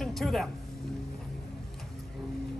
to them.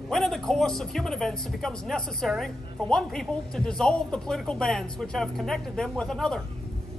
When in the course of human events it becomes necessary for one people to dissolve the political bands which have connected them with another,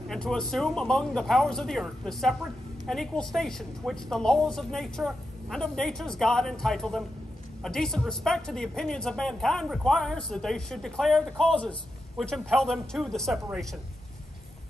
and to assume among the powers of the earth the separate and equal station to which the laws of nature and of nature's God entitle them, a decent respect to the opinions of mankind requires that they should declare the causes which impel them to the separation.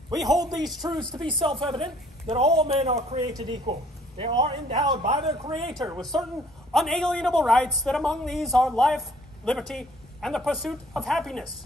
We hold these truths to be self evident that all men are created equal. They are endowed by their Creator with certain unalienable rights, that among these are life, liberty, and the pursuit of happiness.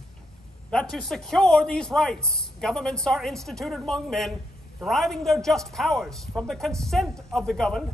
That to secure these rights, governments are instituted among men, deriving their just powers from the consent of the governed.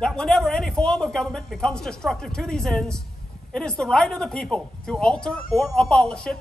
That whenever any form of government becomes destructive to these ends, it is the right of the people to alter or abolish it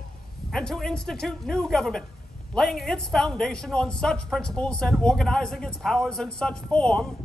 and to institute new government, laying its foundation on such principles and organizing its powers in such form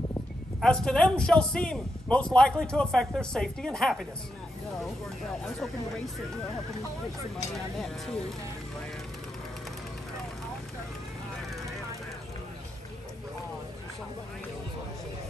as to them shall seem most likely to affect their safety and happiness. I.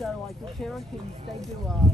So like the Cherokees, they do a,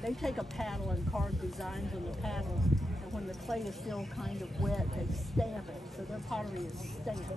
they take a paddle and carve designs on the paddles, and when the clay is still kind of wet, they stamp it. So their pottery is stamped.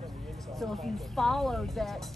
So if you follow that,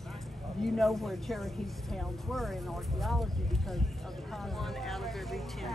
you know where Cherokees towns were in archaeology because of the pottery. One out of every ten.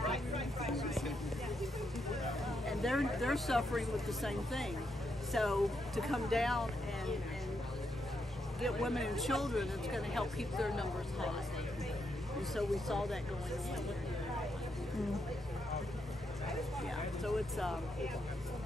And they're they're suffering with the same thing. So to come down and, and get women and children, it's going to help keep their numbers high. And so we saw that going on. Yeah, so it's um,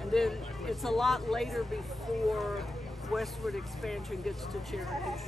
and then it's a lot later before westward expansion gets to Cherokee.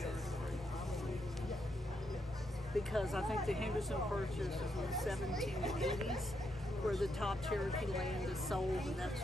Because I think the Henderson Purchase is in the 1780s, where the top Cherokee land is sold, and that's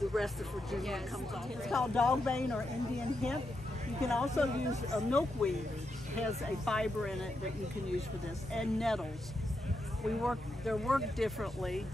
the rest of Virginia comes off. It's called dogbane or Indian hemp. You can also use a milkweed. has a fiber in it that you can use for this, and nettles. We work, they're worked differently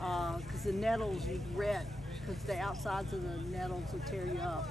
uh, because the nettles you red because the outsides of the nettles will tear you up.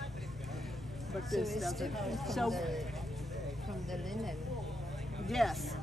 But So this it's doesn't. from, So the, from the linen. yes,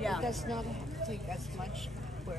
Yeah. It does not take as much work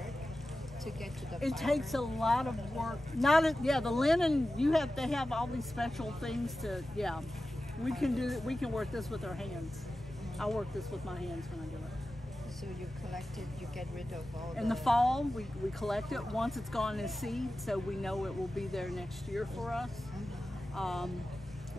to get to the It fiber. takes a lot of work. Not a, yeah, the linen. You have to have all these special things to yeah. We can do we can work this with our hands. I work this with my hands when I do it. So you collect it, you get rid of all In the fall, we, we collect it once it's gone in seed, so we know it will be there next year for us. Um,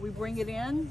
we bring it in.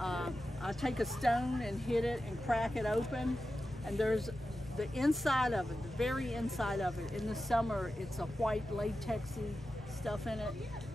Uh, I take a stone and hit it and crack it open, and there's the inside of it, the very inside of it. In the summer, it's a white latexy stuff in it,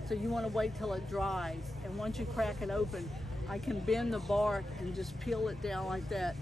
so you want to wait till it dries. And once you crack it open, I can bend the bark and just peel it down like that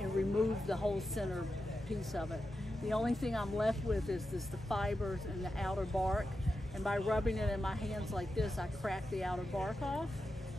and remove the whole center piece of it. The only thing I'm left with is just the fibers and the outer bark. And by rubbing it in my hands like this, I crack the outer bark off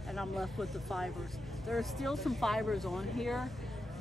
and I'm left with the fibers. There are still some fibers on here,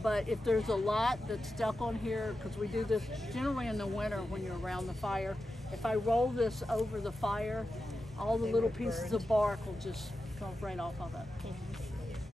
but if there's a lot that's stuck on here, because we do this generally in the winter when you're around the fire, if I roll this over the fire, all the little pieces of bark will just come right off of it.